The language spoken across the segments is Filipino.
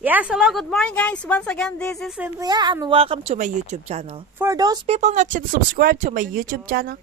Yes, hello, good morning guys. Once again, this is Cynthia and welcome to my YouTube channel. For those people not yet subscribed to my YouTube channel,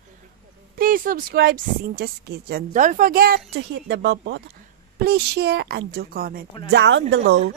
please subscribe Cynthia's Kitchen. Don't forget to hit the bell button. Please share and do comment down below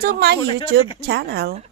to my YouTube channel.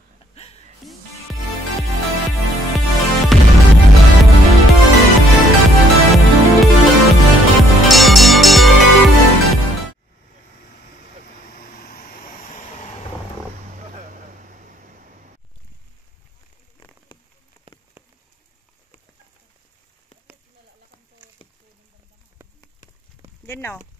Yan no.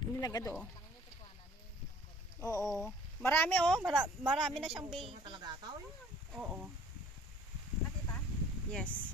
Hindi nagado oh. Oo. Marami oh, Mara marami na siyang bay. Talaga ikaw? Oo. Nakita? Yes.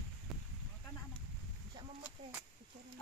Kana ano? Siya mamot eh.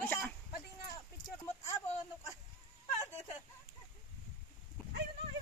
Ay, Ay, pati nga picture mo abo no ka. Ay, no, ay.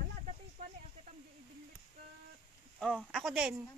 Ala, dati pa ni ang kitang di ibinlit. Oh, ako din.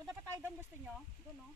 Punta pa tayo doon gusto nyo? Doon no?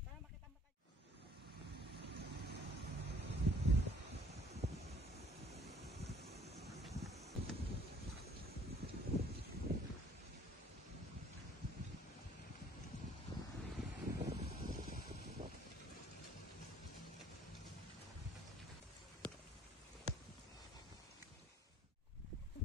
Para makita mo tayo.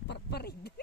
Parparig.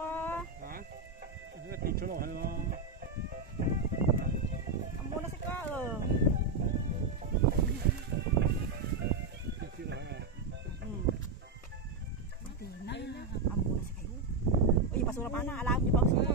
Oh. Thịt chỗ nào hả? Mm. Na. Amo na si kayo. Uy, basura pa na. Alam niyo ba ang sino?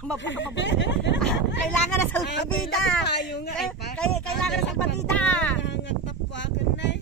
Mabuka mabuka. Kailangan na sa pabida. Tayo nga Kay, ay pa. kay, kailangan na sa pabida. Nagtapwakan na eh.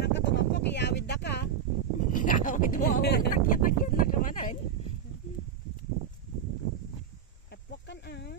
Nakatumapwak, iyawid na ka. Iyawid mo. Takya-takya na ka man eh. Tapwakan ah.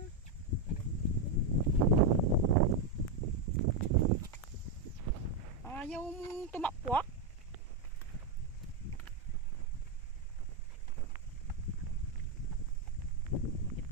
Ayaw mong tumapwak.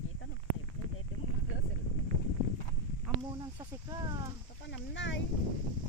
Kita no. Dito mo na Amo nang sa sika. Kapanamnay.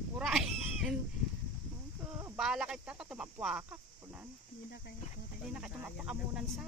Uray. Bala kay tata tumapwak ka. Punan. Hindi na kayo. Hindi na kay tumapwak amunan sa.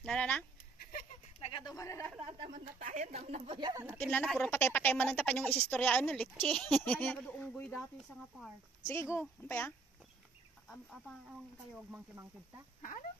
Na na na. Nagaduma na nataman na tayo. Dam na po yan. Kinla na puro patay-patay man ang tapan yung isistoryaan ng leche. Ay, nagaduunggoy dati sa nga park. Sige go. Pa ya? Am apa ang kayo og mangki-mangkid ta? Ano?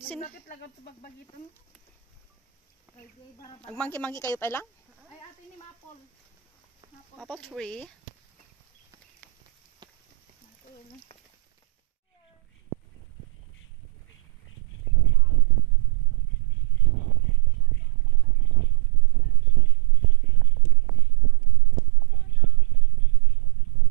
Sin Bakit lang ito bagbagitan? Magmangki-mangki kayo pa lang? Ay ate ni Mapol. Apple tree.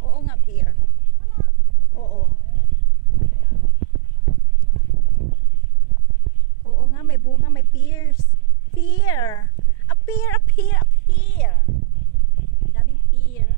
Oo nga, pear. Oo. Oo nga, may bunga, may pears. Pear. A pear, a pear, a pear. Ang daming pear.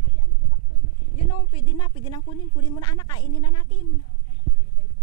You know, pwede na, pwede nang kunin. Kunin mo na anak, kainin na natin.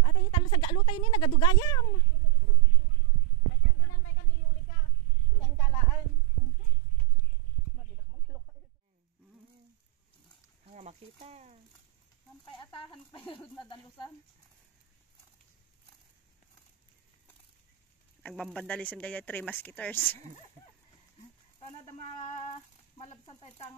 Atay, talo sa galutay ni, nagadugayam. Hanga makita. Sampay atahan pa yun na dalusan. Nagbambandalism dahil three musketeers. Kana da ma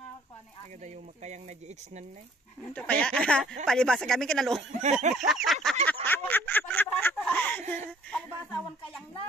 malabsan tayo tanga ko ani Ang ganda yung makayang na GH nan na eh. Ito kaya, palibasa kami kinalo. palibasa awan kayang na.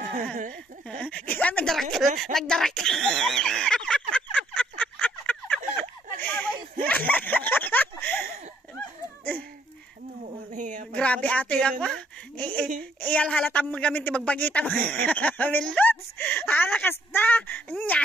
Kaya nagdarak, nagdarak. Grabe ate ako. I- i- Iyal halata mo gamit ti magbagita mo. Milots. Halakas na. Nya.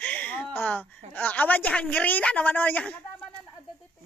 Oh, oh, awan niya hangri na naman naman niya. Kadama na na ada dito.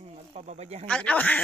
Ang awan.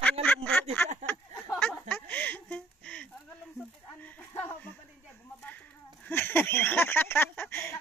Ang alumbot nila. Ang kalungsot ano ka babalin bumabato na.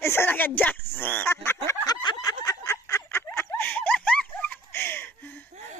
Isa na ka jazz.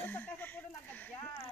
Sa kaya puro nagadyan.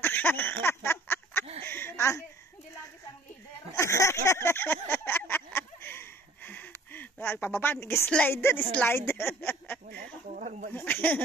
Ah. Hindi, hindi lagi siyang leader. Ay, pababa, slide dun, slide. Wala, kurang ba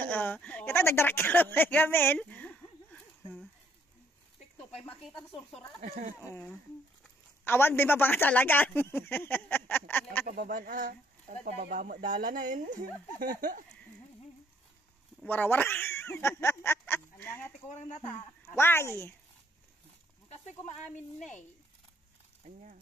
kita nagdarak ka naman gamin. Tikto pa makita na sursura. Awan, di mabanga talaga. Ang pababa, ah. Ang pababa mo, dala na yun. Wara-wara. Anya nga ti kurang nata. Why? Kasi ko maamin na eh. Anya.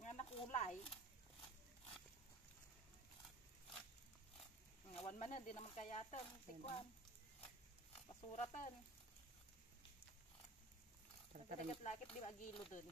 Nga nakulay. Ngawan man na, di naman kayatan. Tikwan. Basuratan. Nagdagat-lakit di ba agilo dun.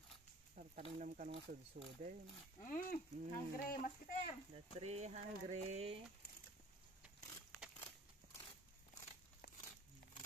Tartanong naman ka nung sud-sudin. Mm. Mm. Hungry, maskiter. That's three hungry.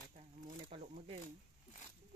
Bata, muna palok mo din.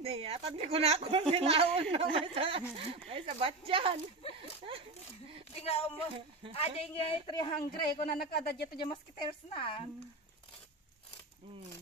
Hindi, atan ko na ako nilaon na may sa, may sa batyan. Tingnan mo, aja nga itri hungry ko na nakadadya to dyan maskiters na. Mm.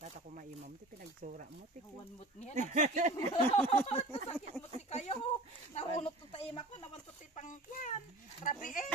Tata ko maimam, ti pinagsura mo, Nawan mo't niya, sakit mo. sakit mo si kayo. Nahunot to taima ko, nawan to ti pangkyan. Grabe eh.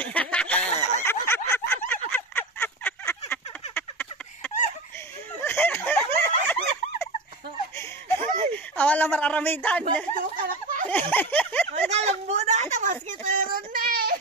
Awan lang mararamidan. Ang galang muna na maskiteron na eh.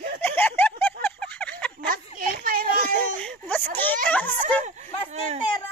Maskiter eh. Mosquitoes. Maskiter ate.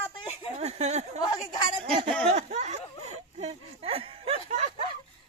Huwag ikahanap ka to.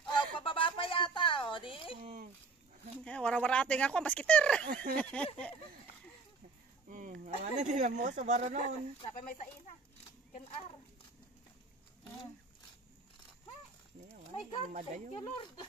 oh, pababa pa yata, oh, di? Wara-wara ating ako, maskiter. Mm, ang ano nila mo sa baro noon. Dapat may saina. Kanar. My God, thank you, Lord.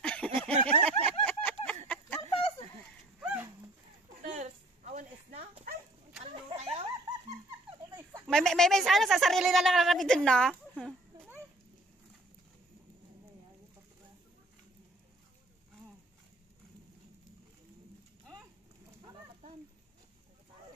Nurse, awan is na? Tayo? May, may, may, may sana sa sarili na lang kami dun, no?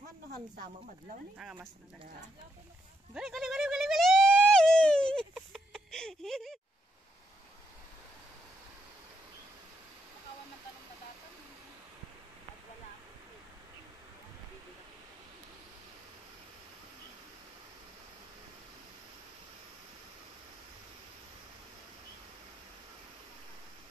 Manuhan sama madlaw ni. Ang mas gali, gali, gali, gali!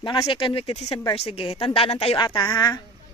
Mga second week of December, sige. Tandaan tayo ata, ha?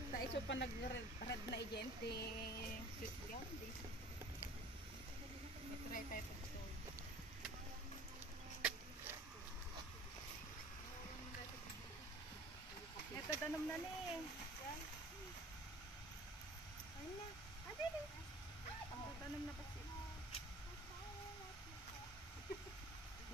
Sa iso pa nag-red red na agente. Ito danom na ni. Danom na kasi.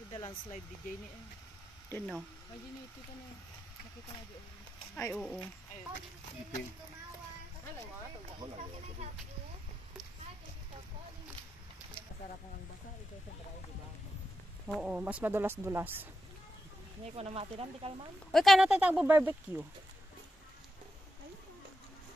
May slide DJ ni eh. Dun, no? Ay, oo. Oo, mas madulas-dulas. Ngayon ko na matiram, di kalman. Uy, kaya natin tagbo barbecue.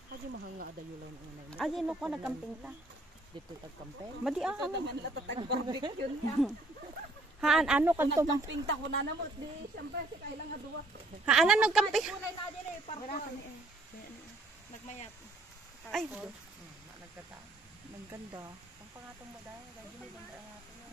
Adi mahanga ada yulan ang unay mo. Ay, no ko, nagkamping ta. Dito tagkampel. Madi ah, ano. Man latatag barbecue niya. Haan, ano, kanto mang. Pinta ko na namot di. Siyempre si kailang nga duwa. Haan, ano, nagkampi. Kulay na din eh. Parang Nagmayat. Ay, Nagkata. naganda. Ang pangatong mo dahil,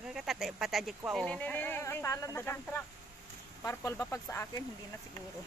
Nagkatate, patadik ko, oh. Talo na contract. Purple ba pag sa akin? Hindi na siguro.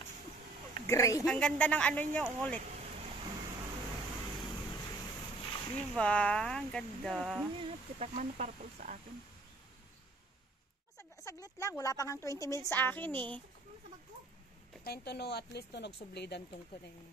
Gray. Ang ganda ng ano niyo, ulit. Diba? Ang ganda. Kitak man purple sa akin. Sag- saglit lang, wala pa nga 20 minutes sa akin eh. Kain to no, at least to nagsublidan tong ko na yun.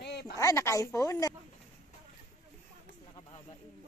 Eh, Ay, naka-iPhone na. nakababa yun.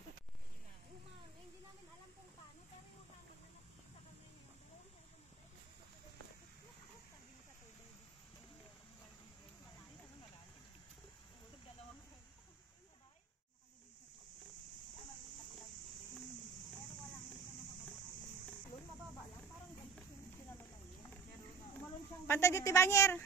Pantay dito, Banyer.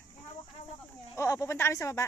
Oo, pupunta kami sa baba.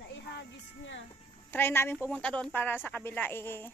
Naihagis niya. Try namin pumunta doon para sa kabila eh.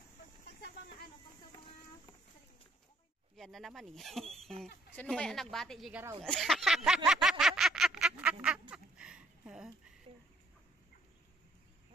Yan na naman eh. Sino kaya nagbati di garaw? Ah,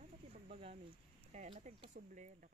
pati pagbagami. Kaya natin pasuble, da.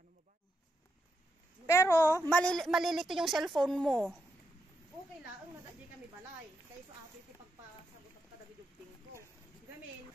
Pero malili- malilito yung cellphone mo. Okay lang, ang kami balay. Kaya sa atin ti pagpasagot at kadabi dugting ko. Gamin.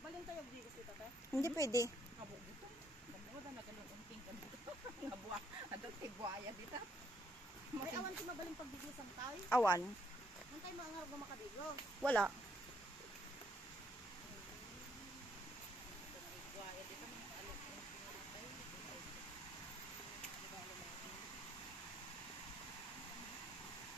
Balin tayo di ko sita ta. Hindi pwede. Abo dito. Kamuha na nagalunting ka dito. Nabwa. Adot ti buhaya dito. May awan ti mabaling pagbigyo sa tay. Awan. Antay mga nga makadigo. Wala.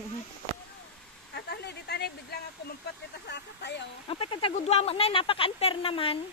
At ano, di tanay, biglang ako magpat kita sa katayo. Ang pagkagudwa mo na, napaka-unfair naman.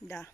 Da.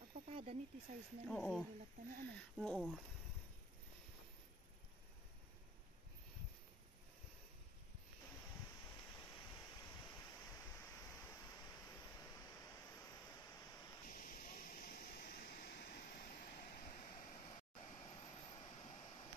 Agpakada ni ti size na Oo. Rulat na ano. Oo.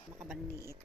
Makabaniit.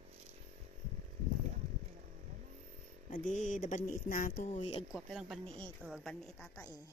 Adi, dabaniit na to. eh. Agkwak lang baniit. O, agbaniit ata eh.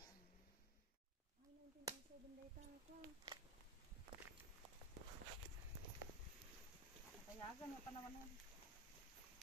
Kayagan mo pa naman yan.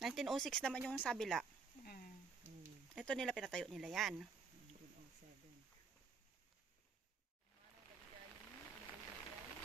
1906 naman yung sabila. Ito nila pinatayo nila yan.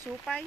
Supay.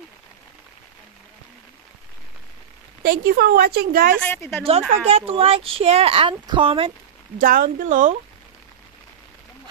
Thank you for watching guys. Kaya tinanong Don't forget to like, share, and comment down below.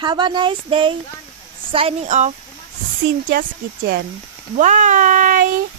Have a nice day. Signing off, Cynthia's Kitchen. Bye!